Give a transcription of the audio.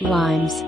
limes.